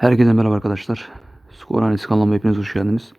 Herkese merhaba arkadaşlar. Skor Analizi kanalıma hepiniz hoş geldiniz.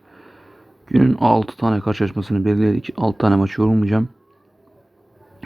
Günün 6 tane karşılaşmasını belirledik. 6 tane maçı yorumlayacağım.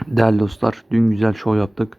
Değerli dostlar, dün güzel show yaptık.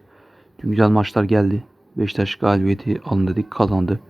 Dün güzel maçlar geldi. Beşiktaş galibiyeti alın dedik, kazandı.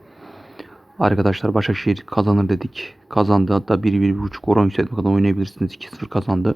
Arkadaşlar Başakşehir kazanır dedik. Kazandı. Hatta 1-1.5 oran yükseltme kadar oynayabilirsiniz. 2-0 kazandı.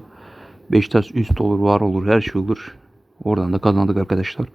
Beşiktaş üst olur, var olur, her şey olur. Oradan da kazandık arkadaşlar.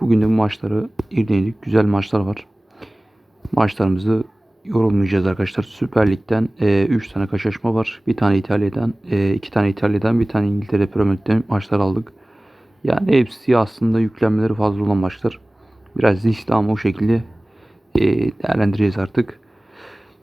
Bugün de bu maçları irdeledik. Güzel maçlar var maçlarımızı yorumlayacağız arkadaşlar. Süper Lig'den 3 tane karşılaşma var. Bir tane İtalya'dan, 2 tane İtalya'dan, bir tane İngiltere Premier maçlar aldık. Yani hepsi aslında yüklenmeleri fazla olan maçlar. Biraz liste ama o şekilde e, değerlendireceğiz artık.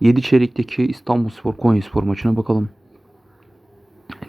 7 çeyrekteki İstanbulspor Konyaspor maçına bakalım.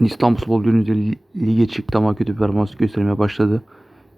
İstanbulspor dönünce lige çıktı ama kötü performans göstermeye başladı.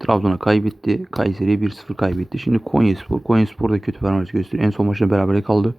Trabzon'a kaybetti. Kayseri'ye 1-0 kaybetti. Şimdi Konyaspor. Konyaspor da kötü performans gösteriyor. En son maçta berabere kaldı.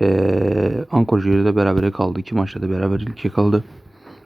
Ee, Ankara de berabere kaldı. İki maçta da beraberlik yakaladı.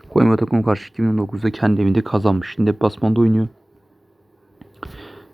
Konya takım karşı 2009'da kendi evinde kazanmış. Şimdi deplasmanda oynuyor.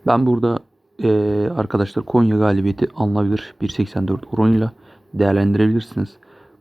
Ben burada e, arkadaşlar Konya galibiyeti alınabilir. 1.84 oranıyla değerlendirebilirsiniz.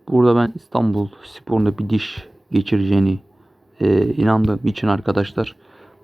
Burada ben İstanbul Spor'un bir diş geçireceğini e, inandığım için arkadaşlar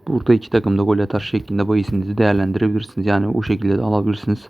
Burada iki takım da gol atar şeklinde bahisinizi değerlendirebilirsiniz. Yani o şekilde de alabilirsiniz.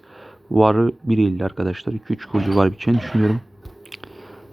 Varı 1.50 arkadaşlar. 2-3 golcü var bir düşünüyorum.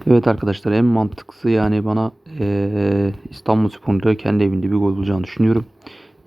Evet arkadaşlar en mantıklısı yani bana ee, İstanbul Spor'un kendi evinde bir gol bulacağını düşünüyorum.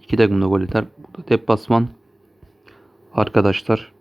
İki takım da gol atar. Burada deplasman arkadaşlar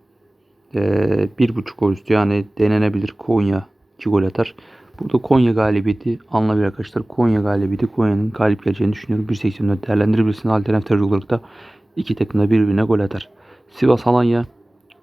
bir buçuk gol üstü yani denenebilir Konya 2 gol atar. Burada Konya galibiyeti alınabilir arkadaşlar. Konya galibiyeti Konya'nın galip geleceğini düşünüyorum. 1.84 değerlendirebilirsiniz. Alternatif tercih olarak da iki takım da birbirine gol atar. Sivas Alanya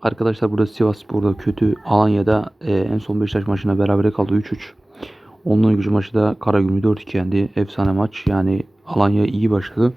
Arkadaşlar burada Sivas burada kötü. Alanya'da e, en son Beşiktaş maçına berabere kaldı 3-3. Onun gücü maçı da Karagümrü 4-2 yendi. Efsane maç. Yani Alanya iyi başladı.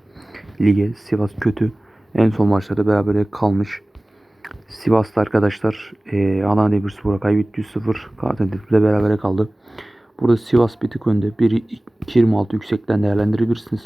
Lige Sivas kötü. En son maçlarda berabere kalmış. Sivas'ta arkadaşlar e, Alanya Demirspor'a kaybetti 3-0. Gaziantep'le berabere kaldı. Burada Sivas bir tık önde. 1-26 yüksekten değerlendirebilirsiniz.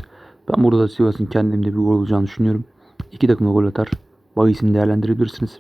Ben burada Sivas'ın kendimde bir gol olacağını düşünüyorum. İki takım da gol atar. Bahisini değerlendirebilirsiniz.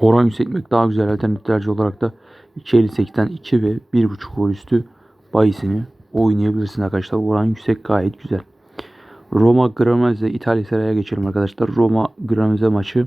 Oran yükseltmek daha güzel alternatif tercih olarak da 2.58'den 2 ve 1.5 gol üstü bahisini oynayabilirsiniz arkadaşlar. Oran yüksek gayet güzel. Roma Granese İtalya Seraya geçelim arkadaşlar. Roma Granese maçı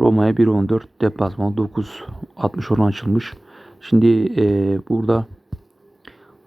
Roma'ya 1.14 deplasman 9.60 oran açılmış. Şimdi e, burada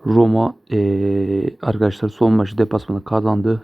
Roma e, arkadaşlar son maçı deplasmanda kazandı.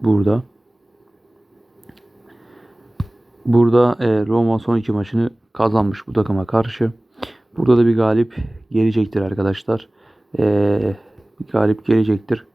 Burada. Burada e, Roma son iki maçını kazanmış bu takıma karşı. Burada da bir galip gelecektir arkadaşlar. E, bir galip gelecektir.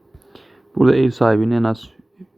Burada ev sahibinin en az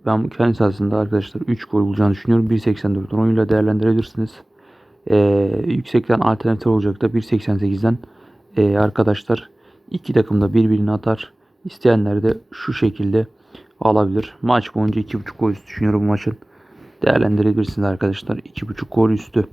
ben kendi sahasında arkadaşlar 3 gol bulacağını düşünüyorum. 1.84 oyuyla değerlendirebilirsiniz. Ee, yüksekten alternatif olacak da 1.88'den e, arkadaşlar iki takım da birbirini atar. İsteyenler de şu şekilde alabilir. Maç boyunca 2.5 gol üstü düşünüyorum bu maçın. Değerlendirebilirsiniz arkadaşlar. 2.5 gol üstü.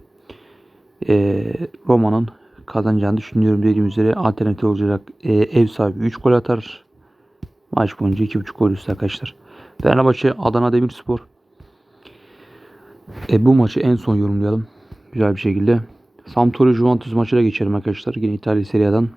Ee, Roma'nın kazanacağını düşünüyorum. Dediğim üzere alternatif olacak. Ee, ev sahibi 3 gol atar. Maç boyunca 2.5 gol üstü arkadaşlar. Fenerbahçe Adana Demirspor. E, bu maçı en son yorumlayalım. Güzel bir şekilde. Sampdoria Juventus maçına geçelim arkadaşlar. Yine İtalya Serie A'dan.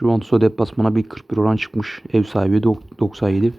Juventus'a deplasmana 1.41 oran çıkmış. Ev sahibi 97.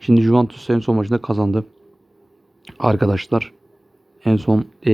Şimdi Juventus en son maçında kazandı. Arkadaşlar en son e,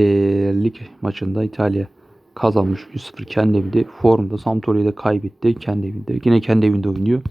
lig maçında İtalya kazanmış 3-0 kendi evinde. Formda Sampdoria'yı da kaybetti kendi evinde. Yine kendi evinde oynuyor.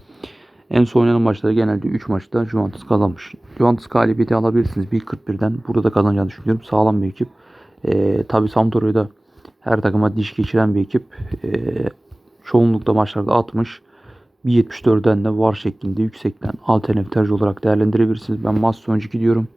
En son oynanan maçları genelde 3 maçta Juventus kazanmış. Juventus galibiyeti alabilirsiniz 1.41'den. Burada da kazanacağını düşünüyorum. Sağlam bir ekip. Ee, Tabi Sampdoria'da her takıma diş geçiren bir ekip. Ee, çoğunlukla maçlarda atmış. 1.74'den de var şeklinde yüksekten alternatif tercih olarak değerlendirebilirsiniz. Ben maç sonucu diyorum.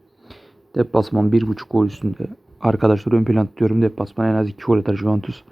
Deplasman 1.5 gol üstünde. Arkadaşlar ön plan tutuyorum. Deplasman en az 2 gol atar Juventus.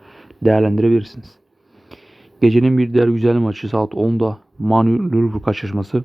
Değerlendirebilirsiniz. Gecenin bir diğer güzel maçı saat 10'da Manu Liverpool karşılaşması.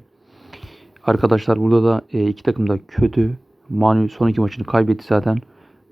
Arkadaşlar burada da e, iki takım da kötü. Manu son iki maçını kaybetti zaten.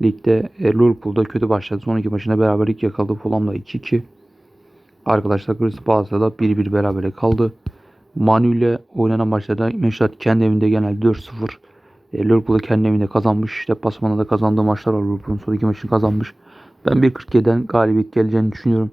Ligde e, Liverpool'da kötü başladı. Son iki maçında beraberlik yakaladı. Fulham'da 2-2. Arkadaşlar Crystal Palace'da da 1-1 berabere kaldı. Manu ile oynanan maçlarda Meşrat kendi evinde genelde 4-0. E, Liverpool'da kendi evinde kazanmış. Deplasmanda da kazandığı maçlar var. Liverpool'un son iki maçını kazanmış. Ben 1.47'den galibiyet geleceğini düşünüyorum.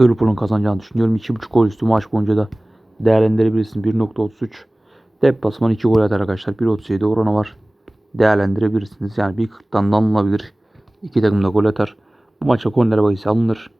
Liverpool'un kazanacağını düşünüyorum. 2.5 gol üstü maç boyunca da değerlendirebilirsiniz. 1.33 deplasman 2 gol atar arkadaşlar. 1.37 oranı var. Değerlendirebilirsiniz. Yani 1.40'dan da alınabilir. İki takım da gol atar. Bu maça korner bahisi alınır.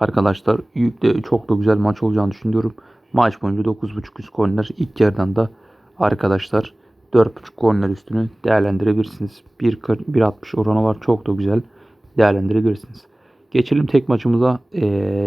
Arkadaşlar yükle çok da güzel maç olacağını düşünüyorum. Maç boyunca 9.5 üst korner. ilk yarıdan da arkadaşlar 4.5 korner üstünü değerlendirebilirsiniz. 1.40 1.60 oranı var. Çok da güzel değerlendirebilirsiniz. Geçelim tek maçımıza. Ee,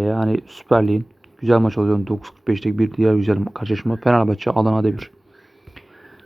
yani Süper Lig'in güzel maç olacağını 9.45'teki bir diğer güzel karşılaşma. Fenerbahçe Adana Demir.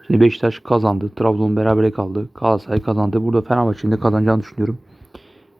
Şimdi Beşiktaş kazandı. Trabzon berabere kaldı. Galatasaray kazandı. Burada Fenerbahçe'nin de kazanacağını düşünüyorum.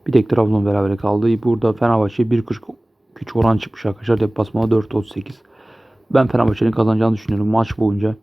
Bir tek Trabzon berabere kaldı. Burada Fenerbahçe 1.43 oran çıkmış arkadaşlar. Deplasmana 4.38. Ben Fenerbahçe'nin kazanacağını düşünüyorum. Maç boyunca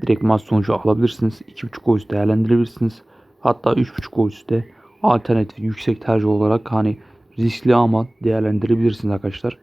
direkt maç sonucu alabilirsiniz. 2.5 gol üstü değerlendirebilirsiniz. Hatta 3.5 gol üstte alternatif yüksek tercih olarak hani riskli ama değerlendirebilirsiniz arkadaşlar.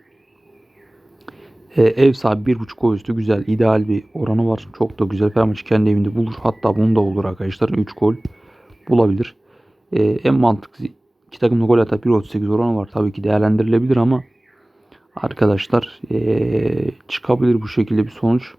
E, ev sahibi 1.5 gol üstü güzel, ideal bir oranı var. Çok da güzel. Fenerbahçe kendi evinde bulur. Hatta bunu da olur arkadaşlar. 3 gol bulabilir. E, en mantıklı iki takım da gol atar 1.38 oranı var. Tabii ki değerlendirilebilir ama arkadaşlar e, çıkabilir bu şekilde bir sonuç.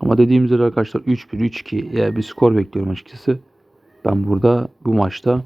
Ama dediğim üzere arkadaşlar 3-1, 3-2 yani bir skor bekliyorum açıkçası. Ben burada bu maçta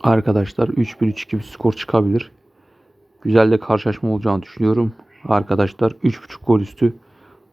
arkadaşlar 3-1-3-2 bir skor çıkabilir. Güzel de karşılaşma olacağını düşünüyorum. Arkadaşlar 3.5 gol üstü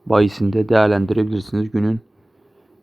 bahisinde değerlendirebilirsiniz. Günün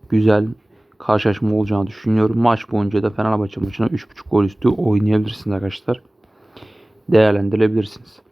güzel karşılaşma olacağını düşünüyorum. Maç boyunca da Fenerbahçe maçına 3.5 gol üstü oynayabilirsiniz arkadaşlar. Değerlendirebilirsiniz.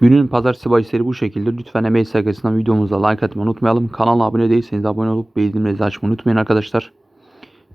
Günün pazartesi bahisleri bu şekilde. Lütfen emeği sayfasından videomuza like atmayı unutmayalım. Kanala abone değilseniz abone olup bildirimleri açmayı unutmayın arkadaşlar.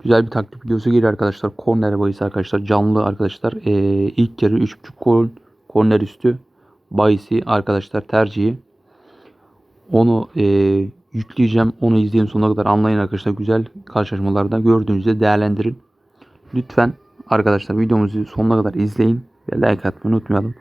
Güzel bir taktik videosu geliyor arkadaşlar. Korner bahisi arkadaşlar. Canlı arkadaşlar. Ee, ilk yarı 3.5 gol korner üstü bahisi arkadaşlar tercihi. Onu e, yükleyeceğim. Onu izleyin sonuna kadar anlayın arkadaşlar. Güzel karşılaşmalarda gördüğünüzde değerlendirin. Lütfen arkadaşlar videomuzu sonuna kadar izleyin ve like atmayı unutmayalım.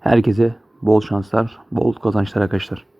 Herkese bol şanslar, bol kazançlar arkadaşlar.